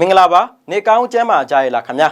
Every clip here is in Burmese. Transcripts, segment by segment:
မင်္ဂလာပါနေကောင်းကျမ်းမာကြရလားခင်ဗျာ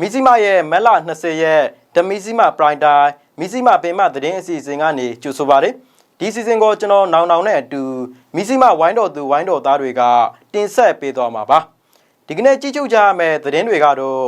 မီဇီမာရဲ့မက်လာ20ရက်ဒမီဇီမာပရိုင်တိုင်းမီဇီမာပင်မသတင်းအစီအစဉ်ကနေကြိုဆိုပါရစေဒီစီစဉ်ကိုကျွန်တော်နောင်နောင်နဲ့အတူမီဇီမာဝိုင်းတော်သူဝိုင်းတော်သားတွေကတင်ဆက်ပေးသွားမှာပါဒီကနေ့ကြည့်ကြကြရမယ့်သတင်းတွေကတော့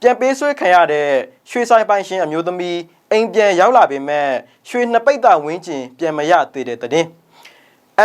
ပြန်ပေးဆွဲခံရတဲ့ရွှေဆိုင်ပိုင်ရှင်အမျိုးသမီးအိမ်ပြန်ရောက်လာပေမဲ့ရွှေနှစ်ပိတ်တာဝင်းကျင်ပြန်မရသေးတဲ့သတင်း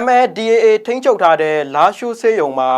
MLDAA ထိန်းချုပ်ထားတဲ့လာရှိုးဆေးရုံမှာ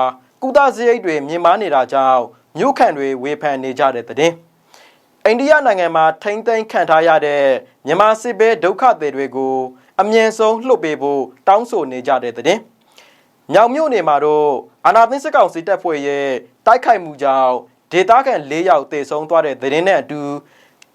ကုသစရိတ်တွေမြင့်မားနေတာကြောင့်မြို့ခံတွေဝေဖန်နေကြတဲ့တဲ့။အိန္ဒိယနိုင်ငံမှာထိမ့်သိမ်းခံထားရတဲ့မြန်မာစစ်ဘေးဒုက္ခသည်တွေကိုအမြင့်ဆုံးလှုပ်ပေးဖို့တောင်းဆိုနေကြတဲ့တဲ့။မြောင်မြို့နယ်မှာတော့အာနာသိန်းစစ်ကောင်စီတပ်ဖွဲ့ရဲ့တိုက်ခိုက်မှုကြောင့်ဒေသခံ၄ယောက်သေဆုံးသွားတဲ့တဲ့နဲ့အတူ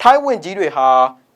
ထိုင်းဝင်ကြီးတွေဟာ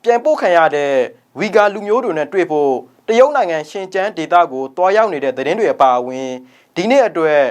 ပြန်ပို့ခံရတဲ့ဝီဂါလူမျိုးတွေနဲ့တွေ့ဖို့တရုတ်နိုင်ငံရှင်ကျန်းဒေသကိုတွားရောက်နေတဲ့သတင်းတွေအပါအဝင်ဒီနေ့အတွက်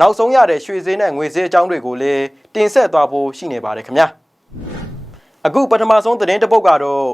နောက်ဆုံးရတဲ့ရွှေဈေးနဲ့ငွေဈေးအကြောင်းတွေကိုလည်းတင်ဆက်သွားဖို့ရှိနေပါတယ်ခင်ဗျာအခုပထမဆုံးသတင်းတစ်ပုဒ်ကတော့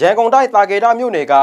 ရန်ကုန်တိုင်းတာကေတာမြို့နယ်က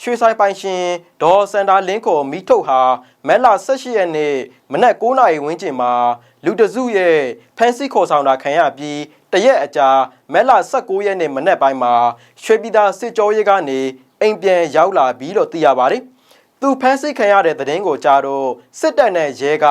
ရွှေဆိုင်ပိုင်ရှင်ဒေါ်စန္ဒာလင်းကိုမီထုတ်ဟာမက်လာ18ရက်နေ့မနက်9:00နာရီဝန်းကျင်မှာလူတစုရဲ့ဖန်စီခေါ်ဆောင်တာခံရပြီးတရက်အကြာမက်လာ19ရက်နေ့မနက်ပိုင်းမှာရွှေပြည်သာစစ်ကြောရေးကနေအိမ်ပြန်ရောက်လာပြီးတော့သိရပါတယ်။သူဖမ်းဆီးခံရတဲ့သတင်းကိုကြားတော့စစ်တပ်နဲ့ရဲက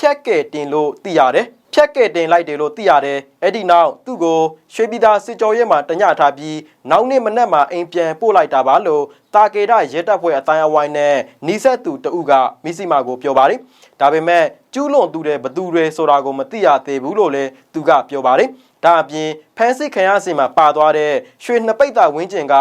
ဖျက်ကဲတင်လို့သိရတယ်။ဖျက်ကဲတင်လိုက်တယ်လို့သိရတယ်။အဲ့ဒီနောက်သူ့ကိုရွှေပြည်သာစစ်ကြောရဲမှာတညထားပြီးနောက်နေ့မနက်မှာအိမ်ပြန်ပို့လိုက်တာပါလို့တာကေဒရဲတပ်ဖွဲ့အတိုင်းအဝိုင်းနဲ့နီးစပ်သူတဦးကမိစီမာကိုပြောပါတယ်။ဒါပေမဲ့ကျူးလွန်သူတဲ့ဘသူတွေဆိုတာကိုမသိရသေးဘူးလို့လည်းသူကပြောပါတယ်။ဒါအပြင်ဖမ်းဆီးခံရစဉ်မှာပါသွားတဲ့ရွှေနှစ်ပိတ်တာဝင်းကျင်က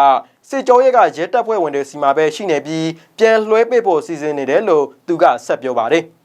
စစ်ကြောရဲကရဲတပ်ဖွဲ့ဝင်တွေစီမှာပဲရှိနေပြီးပြန်လွှဲပေးဖို့စီစဉ်နေတယ်လို့သူကဆက်ပြောပါတယ်။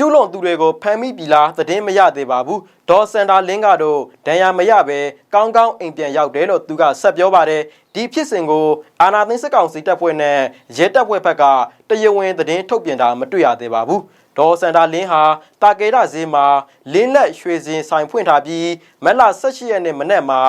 ကျူးလွန်သူတွေကိုဖမ်းမိပြီလားသတင်းမရသေးပါဘူး။ဒေါ်စန်တာလင်းကတော့ဒဏ်ရာမရပဲကောင်းကောင်းအိမ်ပြန်ရောက်တယ်လို့သူကဆက်ပြောပါတယ်။ဒီဖြစ်စဉ်ကိုအာနာသိန်းစစ်ကောင်စီတပ်ဖွဲ့နဲ့ရဲတပ်ဖွဲ့ဘက်ကတရားဝင်သတင်းထုတ်ပြန်တာမတွေ့ရသေးပါဘူး။ဒေါ်စန်တာလင်းဟာတာကေရဈေးမှာလင်းလက်ရွှေစင်ဆိုင်ဖွင့်ထားပြီးမက်လာ18ရက်နေ့မနေ့မှာ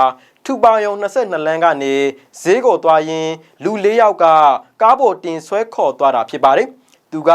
ထူပါယုံ22လမ်းကနေဈေးကိုသွားရင်းလူ၄ယောက်ကကားပေါ်တင်ဆွဲခေါ်သွားတာဖြစ်ပါတယ်။သူက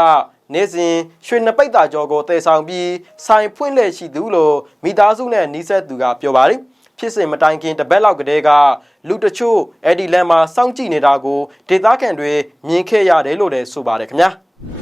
နေ့စဉ်ရွှေနှစ်ပိတ်တာကျော်ကိုတည်ဆောင်ပြီးဆိုင်ဖွင့်လှစ်ရှိသူလို့မိသားစုနဲ့နီးစပ်သူကပြောပါတယ်။ဖြစ်စဉ်မတိုင်ခင်တပတ်လောက်ကတည်းကလူတချို့အဲ့ဒီလမ်းမှာစောင့်ကြည့်နေတာကိုဒေသခံတွေမြင်ခဲ့ရတယ်လို့လည်းဆိုပါတယ်ခင်ဗျာ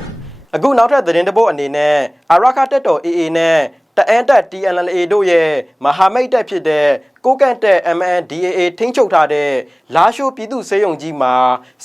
။အခုနောက်ထပ်သတင်းတစ်ပုဒ်အနေနဲ့အာရခတက်တော် AA နဲ့ တအန်တက် TNLA တို့ရဲ့မဟာမိတ်တပ်ဖြစ်တဲ့ကိုကန့်တက် MNDAA ထိန်းချုပ်ထားတဲ့လာရှိုးပြည်သူ့စေယုံကြီးမှာ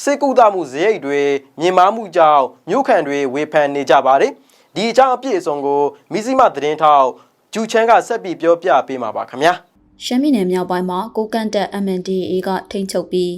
စစ်ကူတမှုဇရိတ်တွေမြင်မာမှုကြောင့်မြို့ခံတွေဝေဖန်နေကြပါတယ်။ဒီအကြောင်းအပြည့်အစုံကိုမိစိမသတင်းထောက်ဂျူချန်းကဆက်ပြီးပြောပြပေးမှာပါခင်ဗျာ။ရှမ်းပြည်နယ်မြောက်ပိုင်းမှာကိုကန့်တက် MNDAA ကထိန်းချုပ်ပြီး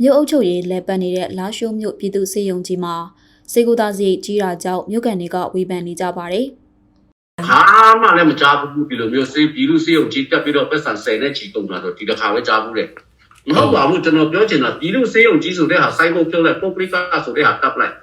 မြို့အုပ်ချုပ်ရေးလဲပတ်နေတဲ့လာရှိုးမြို့ပြည်သူ့စေယုံကြီးမှာစေကူသားစီကြီးတာကြောင့်မြို့ကန်တွေကဝေဖန်နေကြပါတယ် ဘာမှလည်းမကြားဘူးဒီလိုမျိုးစေးပြည်လူစေးကိုကြီးတက်ပြီးတော့ပတ်စံဆယ်နဲ့ချီတုံတာတော့ဒီတစ်ခါပဲကြားဘူးလေမဟုတ်ပါဘူးကျွန်တော်ပြောချင်တာပြည်လူစေးုံကြီးဆိုတဲ့ဟာစိုက်ဖို့ပြုတ်လိုက်ပုတ်ပလိကဆိုတဲ့ဟာတပ်လိုက်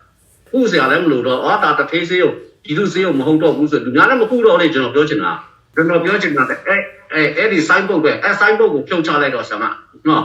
ခုစရာလည်းမလို့တော့အော်ဒါတထေးစေးကိုပြည်လူစေးကိုမဟုတ်တော့ဘူးဆိုလူများလည်းမခုတော့လေကျွန်တော်ပြောချင်တာကျွန်တော်ပြောချင်တာအဲအဲအဲ့ဒီစိုက်ဖို့ပဲအဲစိုက်ဖို့ကိုဖြုတ်ချလိုက်တော့ဆရာမနော်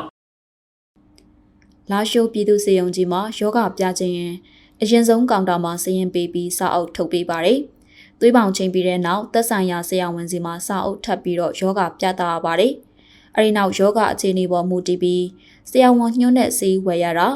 ။လာရှိုးပြည်သူ့စေယုံကြီးမှာယောဂပြခြင်းရင်အရင်ဆုံးကောင်တာမှာစရင်ပေးပြီးစာအုပ်ထုတ်ပေးပါတယ်။ သွေးပေါင်ချိန်ပြီးတဲ့နောက်သက်ဆိုင်ရာဆရာဝန်စီမှာစာအုပ်ထပ်ပြီးတော့ယောဂပြတာရပါတယ်။အဲဒီနောက်ယောဂအခြေအနေပေါ်မူတည်ပြီးဆရာဝန်ညွှန်းတဲ့ဆေးဝယ်ရတာ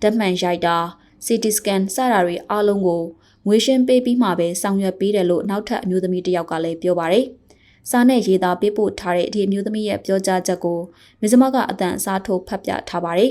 ဓာတ်မှန်ရိုက်တာ CT scan စတာတွေအားလုံးကိုငွေရှင်းပေးပြီးမှပဲဆောင်ရွက်ပေးတယ်လို့နောက်ထပ်အမျိုးသမီးတစ်ယောက်ကလည်းပြောပါတယ်။စာနဲ့ရေးသားပေးပို့ထားတဲ့ဒီအမျိုးသမီးရဲ့ပြောကြားချက်ကိုမဇ္ဈမကအတန်အစားထိုးဖတ်ပြထားပါတယ်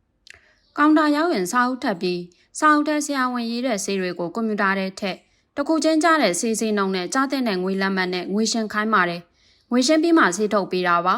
။ကောင်တာရောက်ရင်စာအုပ်ထပ်ပြီးစာအုပ်ထဲဆရာဝန်ရေးတဲ့ဆေးတွေကိုကွန်ပျူတာထဲထည့် တကူချင်းကြားတဲ့ဆေးဆေးနှုံနဲ့ကြားတဲ့နဲ့ငွေလက်မှတ်နဲ့ငွေရှင်းခိုင်းပါတယ်ငွေရှင်းပြီးမှဆေးထုတ်ပေးတာပါ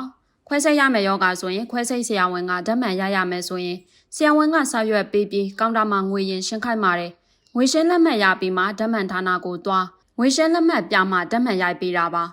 ခွဲစိတ်ရမယ်ယောဂဆိုရင်ခွဲစိတ်ဆရာဝန်ကဓာတ်မှန်ရရမယ်ဆိုရင်ဆရာဝန်ကစာရွက်ပေးပြီးကောင်တာမှာငွေရင်ရှင်းခိုင်းပါတယ်ငွေရှင်းလက်မှတ်ရပြီးမှဓာတ်မှန်ဌာနကိုသွားငွေရှင်းလက်မှတ်ပြမှဓာတ်မှန်ရိုက်ပေးတာပါ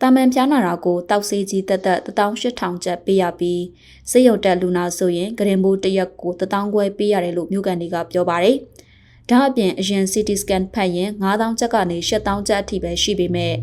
တာမန်ပြားနာတာကိုတောက်ဆေးကြီးတက်တက်18000ကျပ်ပေးရပြီးစေရုပ်တက်လူနာဆိုရင်ဂရင်ဘိုးတစ်ရက်ကို1000ခွဲပေးရတယ်လို့မြို့ကန်တွေကပြောပါတယ်။ ဒါအပြင်အရင် CT scan ဖတ်ရင်9000ကျပ်ကနေ8000ကျပ်အထိပဲရှိပေမဲ့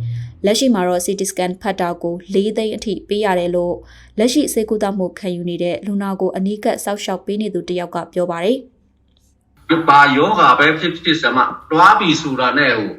လက်ရှိမှာတော့ CT scan ဖတ်တာကို4သိန်းအထိပေးရတယ်လို့လက်ရှိစေကူတမှုခံယူနေတဲ့လူနာကိုအနီးကပ်စောက်ရှောက်ပေးနေသူတစ်ယောက်ကပြောပါတယ်။ဘာယောဂါပဲဖြစ်ဖြစ်ဆရာမတွားပြီဆိုတာနဲ့ဟိုဒ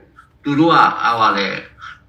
သူတို့ကဟာပါလေ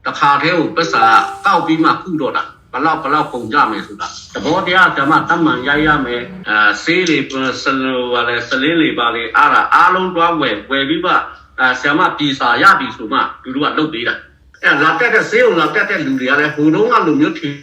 တခါတည်းကိုပတ်စာကောက်ပြီးမှခုတော့တာ ဘလောက်ဘလောက်ပုံကြမယ်ဆိုတာသဘောတရားဓမ္မတမန်ရရမယ်အဲဆေးလေးဆလိုပါလေဆလင်းလေးပါလေအားလားအားလုံးတွားဝယ်ဝယ်ပြီးမှအဲဆ iam ပြည်စာရပြီဆိုမှသူတို့ကလုပ်ပေးတာအဲလာတက်တဲ့ဆေးုံလာတက်တဲ့လူတွေကလည်းဟိုတုန်းကလူမျိုးထင်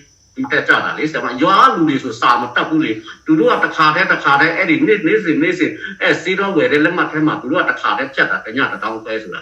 တက်ကြတာလေဆ iam ရွာလူတွေဆိုစာမတက်ဘူးလေသူတို့ကတခါတည်းတခါတည်းအဲ့ဒီနေ့နေ့စဉ်နေ့စဉ်အဲဆေးတော့ဝယ်တဲ့လက်မှတ်ထဲမှာသူတို့ကတခါတည်းဖြတ်တာတညတစ်တောင်းပဲဆိုတာ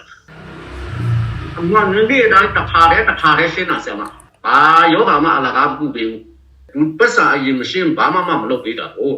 အမှန်နဲ့ဒီတိုင်းတစ်ခါတည်းတစ်ခါတည်းရှင်းတာဆရာမ ဘာယောဂမှအလကားမပြုပေးဘူးပတ်စာအရင်မရှင်းဘာမှမလုပ်ပေးတာဟုတ်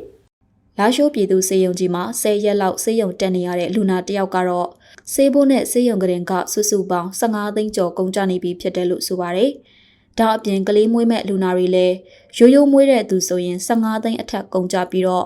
လာရှိုးပြည်သူစေယုံကြီးမှာ10ရက်လောက်စေယုံတက်နေရတဲ့လူနာတစ်ယောက်ကတော့စေဘိုးနဲ့စေယုံကရင်ကစုစုပေါင်း15သိန်းကျော်ကုန်ကျနေပြီဖြစ်တယ်လို့ဆိုပါတယ်။ဒါအပြင်ကလေးမွေးမဲ့လူနာတွေလည်းရိုးရိုးမွေးတဲ့သူဆိုရင်15သိန်းအထက်ကုန်ကျပြီးတော့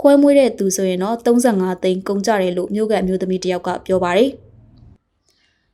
ခွဲမွေးတဲ့သူဆိုရင်တော့35သိန်းကုန်ကျတယ်လို့မြို့ကအမျိုးသမီးတစ်ယောက်ကပြောပါတယ်။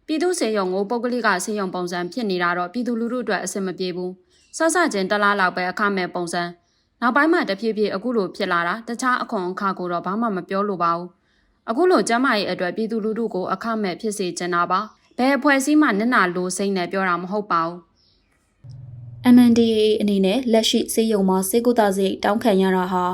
ပြည်သူစေယုံကိုပုဂ္ဂလိကစေယုံပုံစံဖြစ်နေတာတော့ပြည်သူလူထုအတွက်အဆင်မပြေဘူး။ဆဆချင်းတစ်လားလောက်ပဲအခမဲ့ပုံစံ။နောက်ပိုင်းမှာတဖြည်းဖြည်းအခုလိုဖြစ်လာတာတခြားအခွန်အခါကိုတော့ဘာမှမပြောလိုပါဘူး။အခုလိုကျမ်းမာရေးအတွက်ပြည်သူလူထုကိုအခမဲ့ဖြစ်စေချင်တာပါ။ဘယ်အဖွဲ့အစည်းမှနစ်နာလိုစိမ့်နဲ့ပြောတာမဟုတ်ပါဘူး။ MNDAA အနေနဲ့လက်ရှိစေယုံမှာစေကုသစိတ်တောင်းခံရတာဟာ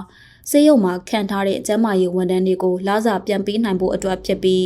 စေယုံမှာခံထားတဲ့ကျန်းမာရေးဝန်ထမ်းတွေကိုလာစာပြန်ပေးနိုင်ဖို့အတွက်ဖြစ်ပြီး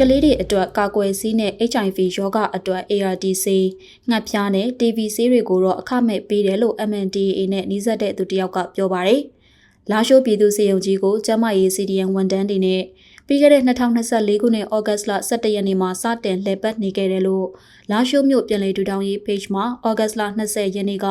ကလေးတွေအတွက်ကာကွယ်ဆေးနဲ့ HIV ရောဂါအတွက် ART ဆေးငှက်ဖျားနဲ့ TB ဆေးတွေကိုတော့အခမဲ့ပေးတယ်လို့ MNDAA နဲ့နှိစက်တဲ့သူတစ်ယောက်ကပြောပါတယ်။လာရှိုးပြည်သူစေယုံကြီးကိုကျန်းမာရေး CDN ဝန်ထမ်းတွေနဲ့ပြီးခဲ့တဲ့2024ခုနှစ်ဩဂတ်စ်လ17ရက်နေ့မှာစတင်လှည့်ပတ်နေခဲ့တယ်လို့လာရှိုးမြို့ပြည်လေထူထောင်ရေး page မှာဩဂတ်စ်လ20ရက်နေ့က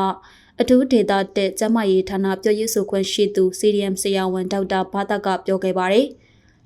အထူးဒေတာတက်ကျန်းမာရေးဌာနပြောရေးဆိုခွင့်ရှိသူ CDM ဆရာဝန်ဒေါက်တာဘာသကပြောခဲ့ပါတယ်။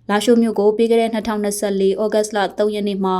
လာရှိုးမြို့ကိုပြီးခဲ့တဲ့2024ဩဂတ်စ်လ3ရက်နေ့မှာ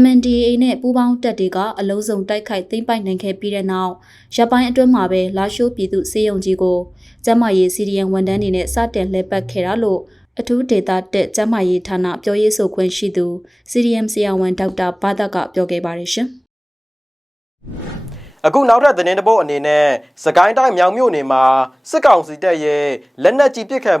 MNDAA နဲ့ပူးပေါင်းတပ်တွေကအလုံးစုံတိုက်ခိုက်သိမ်းပိုက်နိုင်ခဲ့ပြီးတဲ့နောက်ရပ်ပိုင်းအတွင်းမှာပဲလာရှိုးပြည်သူစေယုံကြီးကိုကျန်းမာရေး CDN ဝန်ထမ်းတွေနဲ့စတင်လှည့်ပတ်ခဲ့တာလို့အထူးဒေတာတက်ကျန်းမာရေးဌာနပြောရေးဆိုခွင့်ရှိသူ CDM ဆရာဝန်ဒေါက်တာဘာသကပြောခဲ့ပါတယ်ရှင်။ အခုနောက်ထပ်သတင်းတစ်ပုဒ်အနေနဲ့စကိုင်းတိုင်းမြောင်မြို့နယ်မှာစစ်ကောင်စီတပ်ရဲ့လက်နက်ကြီးပစ်ခတ်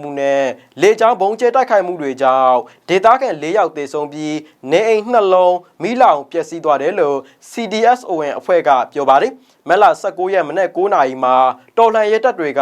မှုနဲ့လေကြောင်းဘုံကျဲတိုက်ခိုက်မှုတွေကြောင့်ဒေသခံ၄ယောက်သေဆုံးပြီးနေအိမ်နှလုံးမိလောင်ပျက်စီးသွားတယ်လို့ CDSON အဖွဲ့ကပြောပါတယ်မက်လာ19ရက်မနေ့9နာရီမှာတော်လှန်ရဲတပ်တွေက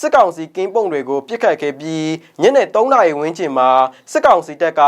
စစ်ကောင်စီကင်းပုံတွေကိုပစ်ခတ်ခဲ့ပြီးညနေ3နာရီဝန်းကျင်မှာစစ်ကောင်စီတပ်က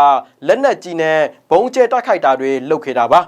လက်နက်ကြီးနဲ့ဘုံကျဲတိုက်ခိုက်တာတွေလုပ်ခဲ့တာပါ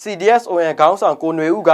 CDSON ခေါင်းဆောင်ကိုຫນွေဦးက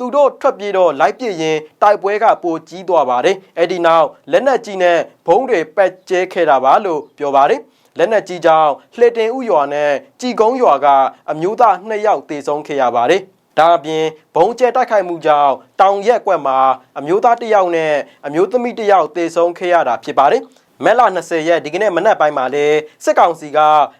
သူတို့ထွက်ပြေးတော့လိုက်ပြစ်ရင်တိုက်ပွဲကပိုကြီးသွားပါတယ်။အဲ့ဒီနောက်လက်နက်ကြီးနဲ့ဘုံတွေပက်ကျဲခဲ့တာပါလို့ပြောပါတယ်။လက်နက်ကြီးကြောင့်လှေတင်ဥရွာနဲ့ကြည်ကုန်းရွာကအမျိုးသား2ယောက်သေဆုံးခဲ့ရပါတယ်။ဒါအပြင်ဘုံကျဲတိုက်ခိုက်မှုကြောင့်တောင်ရက်ကွက်မှာအမျိုးသားတစ်ယောက်နဲ့အမျိုးသမီးတစ်ယောက်သေဆုံးခဲ့ရတာဖြစ်ပါတယ်။ မဲလာ20ရက်ဒီကနေ့မနက်ပိုင်းမှာလေစစ်ကောင်စီက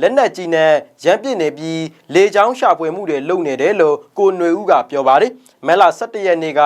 လက်နက်ကြီးနဲ့ရမ်းပစ်နေပြီးလေကြောင်းရှာဖွေမှုတွေလုပ်နေတယ်လို့ကိုຫນွေဦးကပြောပါတယ်မဲလာ17ရက်နေ့က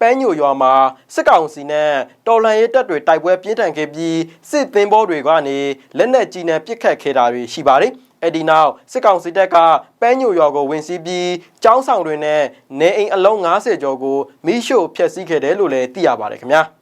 ပန်းညိုရွာမှာစစ်ကောင်စီနဲ့တော်လှန်ရေးတပ်တွေတိုက်ပွဲပြင်းထန်ခဲ့ပြီးစစ်သင်းဘောတွေကနေလက်နက်ကြီးနဲ့ပစ်ခတ်ခဲ့တာတွေရှိပါတယ်အဲ့ဒီနောက်စစ်ကောင်စီတပ်ကပန်းညိုရွာကိုဝင်စီးပြီးចောင်းဆောင်တွေနဲ့နေအိမ်အလုံး90ကျော်ကိုမိရှို့ဖျက်ဆီးခဲ့တယ်လို့လည်းသိရပါတယ်ခင်ဗျာ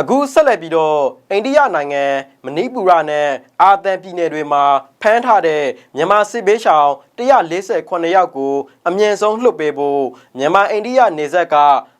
အခုဆက်လက်ပြီးတော့အိန္ဒိယနိုင်ငံမဏိပူရနဲ့အာသန်ပြည်နယ်တွေမှာဖမ်းထားတဲ့မြန်မာစစ်ဘေးရှောင်148ယောက်ကိုအမြင့်ဆုံးလွှတ်ပေးဖို့မြန်မာအိန္ဒိယနေဆက်က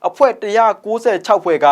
အဖွဲ့196ဖွဲ့က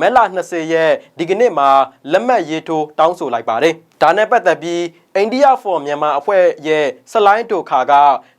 မက်လာ20ရက်ဒီကနေ့မှာလက်မှတ်ရေးထိုးတောင်းဆိုလိုက်ပါတယ်။ဒါနဲ့ပတ်သက်ပြီး အိန္ဒိယ for မြန်မာအဖွဲ့ရဲ့ဆလိုင်းတိုခါက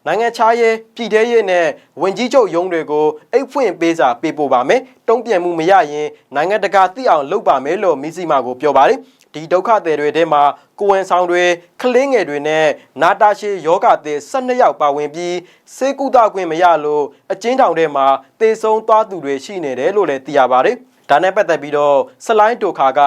နိုင်ငံခြားရေးပြည်ထရေးနဲ့ဝင်ကြီးချုပ်ရုံးတွေကိုအိတ်ဖွင့်ပေးစာပေးပို့ပါမယ်။တုံ့ပြန်မှုမရရင်နိုင်ငံတကာသိအောင်လုပ်ပါမယ်လို့မီစီမာကိုပြောပါတယ်။ဒီဒုက္ခသည်တွေထဲမှာကိုဝန်ဆောင်တွေကလင်းငယ်တွေနဲ့နာတာရှည်ယောဂသည်12ယောက်ပါဝင်ပြီးစေကုသခွင့်မရလို့အကျဉ်းထောင်ထဲမှာတေဆုံးသွားသူတွေရှိနေတယ်လို့လည်းသိရပါတယ်။ဒါနဲ့ပတ်သက်ပြီးတော့ဆလိုင်းတိုခါက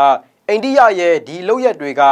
အိန္ဒိယရဲ့ဒီလောက်ရက်တွေက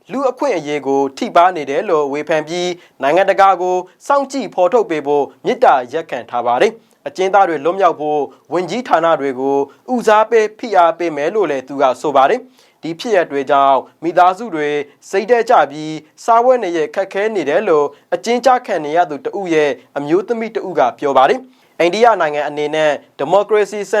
လူအခွင့်အရေးကို ထိပါနေတယ်လို့ဝေဖန်ပြီးနိုင်ငံတကာကိုစောင့်ကြည့်ဖော်ထုတ်ပေးဖို့မြစ်တာရက်ခံထားပါတယ်။အကျဉ်းသားတွေလွတ်မြောက်ဖို့ဝင်ကြီးဌာနတွေကိုဥစားပေးဖိအားပေးမယ်လို့လည်းသူကဆိုပါတယ်။ဒီဖြစ်ရတွေကြောင့်မိသားစုတွေစိတ်တက်ကြပြီးစားဝဲနေရခက်ခဲနေတယ်လို့အကျဉ်းချခံနေရသူတဦးရဲ့အမျိုးသမီးတဦးကပြောပါတယ်။ အိန္ဒိယနိုင်ငံအနေနဲ့ဒီမိုကရေစီစံ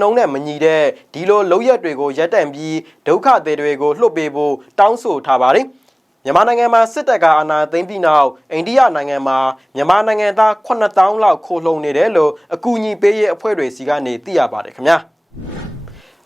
နှုန်းနဲ့မညီတဲ့ဒီလိုလုံရက်တွေကိုရပ်တန့်ပြီးဒုက္ခသည်တွေကိုလွှတ်ပေးဖို့တောင်းဆိုထားပါတယ်။မြန်မာနိုင်ငံမှာစစ်တပ်ကအာဏာသိမ်းပြီးနောက်အိန္ဒိယနိုင်ငံမှာမြန်မာနိုင်ငံသား9000လောက်ခိုလှုံနေတယ်လို့အကူအညီပေးရေးအဖွဲ့တွေစီကနေသိရပါတယ်ခင်ဗျာ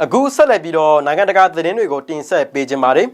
အခုဆက်လက်ပြီးတော့နိုင်ငံတကာသတင်းတွေကိုတင်ဆက်ပေးခြင်းပါတယ်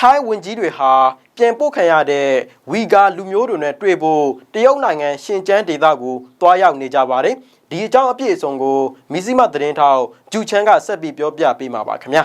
ထိုင်းဝန်ကြီးတွေဟာပြန်ပို့ခံရတဲ့ဝီဂါလူမျိုးတွေနဲ့တွေ့ဖို့တရုတ်နိုင်ငံရှင်ကျန်းဒေသကိုတွားရောက်နေကြပါတယ် ဒီအကြောင်းအပြည့်အစုံကိုမီဇီမသတင်းထောက်ဂျူချန်ကဆက်ပြီးပြောပြပေးမှာပါခင်ဗျာ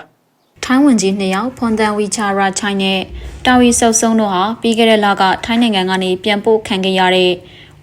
ထိုင်းဝန်ကြီးနှစ်ယောက်ဖွန်တန်ဝီချာရာချိုင်းနဲ့တာဝီဆုပ်ဆုံးတို့ဟာပြီးခဲ့တဲ့လကထိုင်းနိုင်ငံကနေပြန်ပို့ခံခဲ့ရတဲ့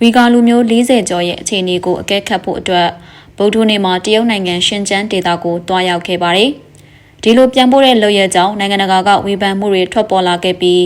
ဝီဂါလူမျိုး40ကျော်ရဲ့အခြေအနေကိုအကဲခတ်ဖို့အတွက်ဗုဒ္ဓနေ့မှာတရုတ်နိုင်ငံရှင်ကျန်းဒေသကိုတွားရောက်ခဲ့ပါတယ်။ဒီလိုပြန်ပို့တဲ့လုပ်ရကြောင်းနိုင်ငံတကာကဝေဖန်မှုတွေထွက်ပေါ်လာခဲ့ပြီး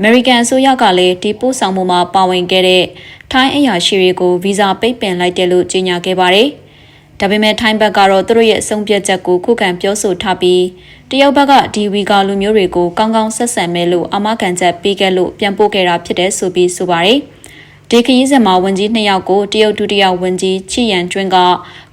အမေရိကန်အစိုးရကလည်းဒီပို့ဆောင်မှုမှာပါဝင်ခဲ့တဲ့ထိုင်းအရာရှိတွေကိုဗီဇာပိတ်ပင်လိုက်တယ်လို့ကြေညာခဲ့ပါတယ်။ဒါပေမဲ့ထိုင်းဘက်ကတော့သူတို့ရဲ့အဆုံးဖြတ်ချက်ကိုခုခံပြောဆိုထားပြီးတရုတ်ဘက်ကဒီဝီဂါလူမျိုးတွေကိုကောင်းကောင်းဆက်ဆံမယ်လို့အမကန်ချက်ပေးခဲ့လို့ပြန်ပို့ခဲ့တာဖြစ်တဲ့ဆိုပြီးဆိုပါတယ်။ဒီခရီးစဉ်မှာဝန်ကြီးနှစ်ယောက်ကိုတရုတ်ဒုတိယဝန်ကြီးချီယန်ကျွန်းက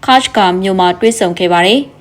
ခါချ်ကာမြို့မှာတွေ့ဆုံခဲ့ပါတယ်။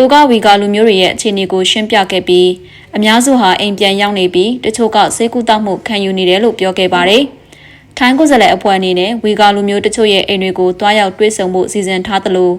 သူကဝီဂါလူမျိုးတွေရဲ့အခြေအနေကိုရှင်းပြခဲ့ပြီးအများစုဟာအိမ်ပြန်ရောက်နေပြီးတချို့ကစေကူတောက်မှုခံယူနေတယ်လို့ပြောခဲ့ပါတယ်။ထိုင်းကိုယ်စားလှယ်အဖွဲ့အနေနဲ့ဝီဂါလူမျိုးတချို့ရဲ့အိမ်တွေကိုတွားရောက်တွေ့ဆုံမှုစီစဉ်ထားသလို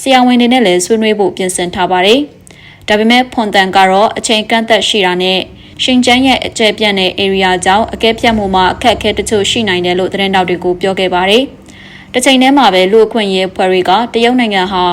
ဆရာဝန်တွေနဲ့လည်းဆွေးနွေးဖို့ပြင်ဆင်ထားပါတယ်။ဒါပေမဲ့ဖွန်တန်ကတော့အချိန်ကန့်သက်ရှိတာနဲ့ရှင်ကျန်းရဲ့အကျယ်ပြန့်တဲ့ area ကြောင့်အကဲဖြတ်မှုမှာအခက်အခဲတချို့ရှိနိုင်တယ်လို့သတင်းတောက်တွေကိုပြောခဲ့ပါတယ်။တစ်ချိန်တည်းမှာပဲလူအခွင့်အရေးဖွဲ့တွေကတရုတ်နိုင်ငံဟာ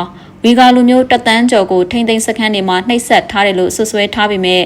ဝီဂါလူမျိုးတသန်းကျော်ကိုထိမ့်သိမ်းစခန်းတွေမှာနှိပ်စက်ထားတယ်လို့ဆွဆွဲထားပေမဲ့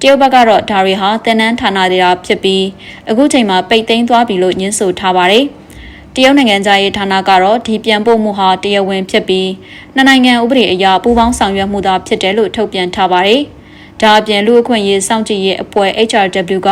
တရုတ်ဘက်ကတော့ဒါတွေဟာတန်နန်းဌာနတွေတာဖြစ်ပြီးအခုချိန်မှာပိတ်သိမ်းသွားပြီလို့ညှင်းဆိုထားပါတယ်။တရုတ်နိုင်ငံသားရေးဌာနကတော့ဒီပြန်ပို့မှုဟာတရားဝင်ဖြစ်ပြီးနှစ်နိုင်ငံဥပဒေအရပူးပေါင်းဆောင်ရွက်မှုသာဖြစ်တယ်လို့ထုတ်ပြန်ထားပါတယ်။ဒါအပြင်လူအခွင့်အရေးစောင့်ကြည့်ရေးအဖွဲ့ HRW က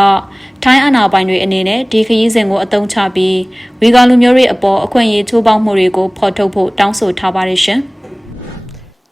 ထိုင်းအာဏာပိုင်တွေအနေနဲ့ဒီခရီးစဉ်ကိုအသုံးချပြီးဝီဂါလူမျိုးတွေအပေါ်အခွင့်အရေးချိုးဖောက်မှုတွေကိုဖော်ထုတ်ဖို့တောင်းဆိုထားပါတယ်ရှင်။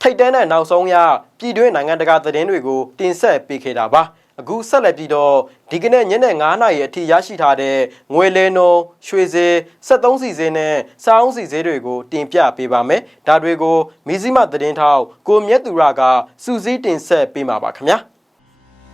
ထိတ်တန်းတဲ့နောက်ဆုံးရပြည်တွင်းနိုင်ငံတကာသတင်းတွေကိုတင်ဆက်ပေးခဲ့တာပါအခုဆက်လက်ပြီးတော့ဒီကနေ့ညနေ9:00နာရီအထိရရှိထားတဲ့ငွေလဲနှုန်းရွှေစည်း73စီစည်းနဲ့စောင်းစီစည်းတွေကိုတင်ပြပေးပါမယ်ဒါတွေကိုမီဇီမသတင်းထောက်ကိုမြတ်သူရကစူးစီးတင်ဆက်ပေးမှာပါခင်ဗျာ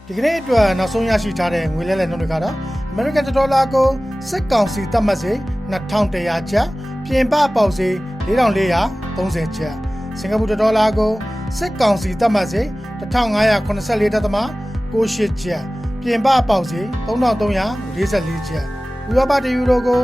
ဒီကနေ့အတွက်နောက်ဆုံးရရှိထားတဲ့ငွေလဲလှယ်နှုန်းတွေကတော့ American Dollar ကိုစစ်ကောင်စီသတ်မှတ်စေ2100ကျပ်ပြင်ပပေါက်စေ4430ကျပ် စင်ကာပူဒေါ်လာကိုစစ်ကောင်စီသတ်မှတ်စေ1584.68ကျပ်ပြင်ပပေါက်စေ3344ကျပ်ဥရောပတယူရိုကို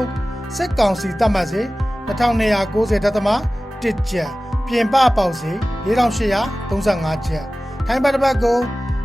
စစ်ကောင်စီသတ်မှတ်စေ2290.1ကျပ်ပြင်ပပေါက်စေ4835ကျပ်ထိုင်းဘတ်တစ်ဘတ်ကို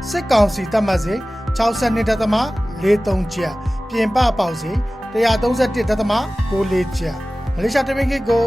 စစ်ကောင်စီတပ်မှတ်စေ62.43ကျပ်ပြင်ပပေါက်စေ131.94ကျပ်မလေးရှားတမင်ကိတ်ကို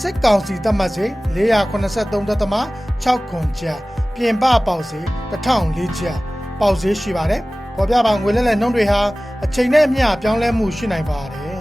စစ်ကောင်စီတပ်မှတ်စေ483.6ခွန်ကျပ်ပြင်ပပေါက်စေ1004ကျပ်ပေါက်စေရှိပါတယ်ပေါ်ပြပါငွေလဲလဲနှုန်းတွေဟာအချိန်နဲ့အမျှပြောင်းလဲမှုရှိနိုင်ပါတယ်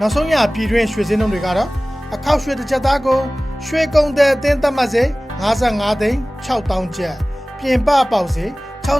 နောက်ဆုံးရပြည်တွင်းရွှေစင်းနှုန်းတွေကတော့အခောက်ရွှေတစ်ချက်သားကိုရွှေကုံတဲ့အသင်းသတ်မှတ်စေ55သိန်း6000ကျပ်ပြင်ပပေါက်စေ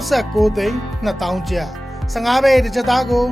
69သိန်း2000ကျပ်15ပဲတစ်ချက်သားကို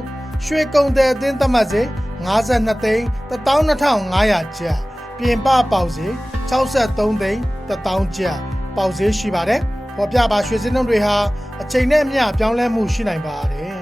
ရွှေကုံတဲ့အသင်းသတ်မှတ်စေ 52သိန်း12500ကျပ်ပြင်ပပေါက်စေ63သိန်း1000ကျပ်ပေါက်စေရှိပါတယ်ပေါ်ပြပါရွှေစင်းနှုန်းတွေဟာအချိန်နဲ့အမျှပြောင်းလဲမှုရှိနိုင်ပါတယ်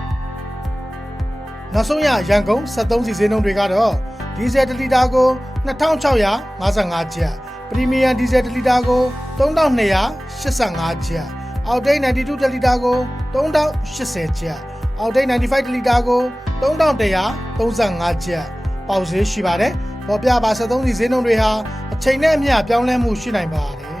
နောက်ဆုံးရရန်ကုန်73စီစင်းနှုန်းတွေကတော့ဒီဇယ်1လီတာကို2655ကျပ်ပရီမီယံဒီဇယ်1လီတာကို3285ကျပ်အောက်တိတ်92တလီတာကို3080ကျပ်အောက်တိတ်95တလီတာကို 3135ကျပ်ပေါက်ဈေးရှိပါတယ်ပေါ်ပြပါ73စီဈေးနှုန်းတွေဟာအချိန်နဲ့အမျှပြောင်းလဲမှုရှိနိုင်ပါတယ်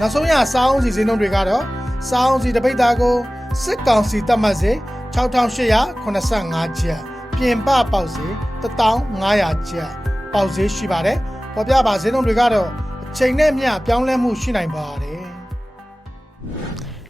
နောက်ဆုံးရစားအုံးစီဈေးနှုန်းတွေကတော့စားအုံးစီတစ်ပိတ်သားကိုစစ်ကောင်စီတတ်မှတ်စေ6885ကျပ်ပြင်ပပေါက်စေ1500ကျပ်ပေါက်ဈေးရှိပါတယ်ပေါ်ပြပါဈေးနှုန်းတွေကတော့အချိန်နဲ့မျှပြောင်းလဲမှုရှိနိုင်ပါတယ်